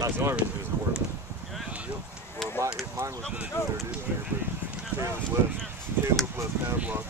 That's the only reason it was horrible. Well, my, mine was going to go there this year, but Caleb left. Caleb left Padlock.